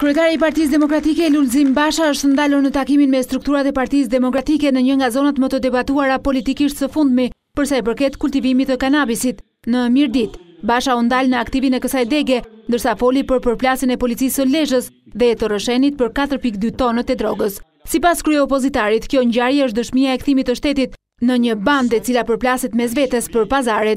Kryetari i Partisë Demokratike, Lulzim Basha është ndalur në takimin me strukturat e Partisë Demokratike në një nga zonat më të debatuara politikisht së fundmi, përsa i përket kultivimit të kanabisit, në Mirditë. Basha u ndal në aktivin e kësaj dege, ndërsa foli për përplasjen e Policisë së Lezhës dhe e të Rrëshenit për katër pikë dy tonët e drogës. Sipas kryeopozitarit, kjo ngjarje është dëshmia e kthimit të shtetit në një bandë e cila përplaset mes vetes për pazare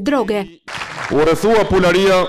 droge. U rrethua pularia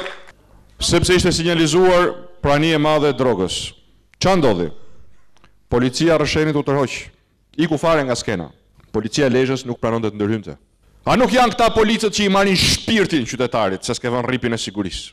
sepse ishte sinjalizuar prani e madhe e drogës. Ç'a ndodhi? Policia e Rrëshenit u tërhoq. Iku fare nga skena. Policia e Lezhës nuk pranonte të ndërhynte. A nuk janë këta policët që i marrin shpirtin qytetarit se s'ke vënë rripin e sigurisë?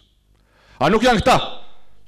A nuk janë këta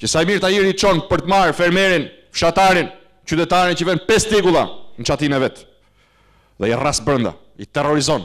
që Saimir Tahiri i çon për të marrë fermerin, fshatarin, qytetarin që vën pesë tjegulla në çatinë e vet dhe i rras brenda, i terrorizon,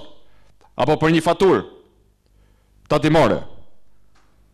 apo për një faturë tatimore,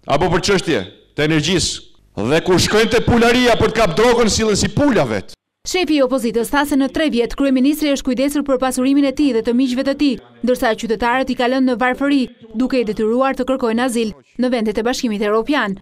apo për çështje të energjisë, dhe kur shkojnë te pularia për të kapë drogën sillen si pula vetë. Shefi i opozitës tha se në tre vjet kryeministri është kujdesur për pasurimin e tij dhe të miqve të tij, ndërsa qytetarët i ka lënë në varfëri, duke i detyruar të kërkojnë azil në vendet e Bashkimit Europian.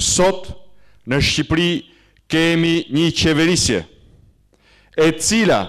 Sot në Shqipëri kemi një qeverisje e cila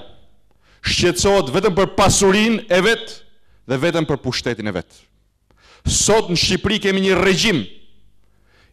shqetësohet vetëm për pasurinë e vet dhe vetëm për pushtetin e vet. Sot në Shqipëri kemi një regjim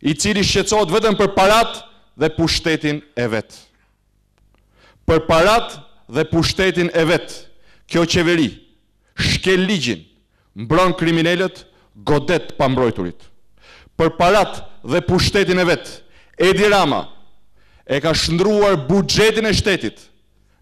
i cili shqetësohet vetëm për paratë dhe pushtetin e vet. Për paratë dhe pushtetin e vet kjo qeveri shkel ligjin, mbron kriminelët, godet të pambrojturit. Për paratë dhe pushtetin e vet Edi Rama e ka shndërruar buxhetin e shtetit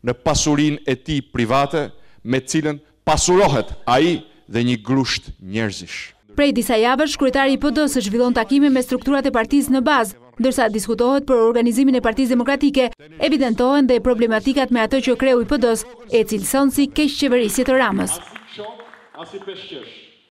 në pasurinë e tij private me të cilën pasurohet ai dhe një grusht njerëzish. Prej disa javësh, kryetari i PD-së zhvillon takime me strukturat e partisë në bazë, ndërsa diskutohet për organizimin e Partisë Demokratike, evidentohen dhe problematikat me atë që kreu i PD-së e cilëson si keqqeverisje të Ramës.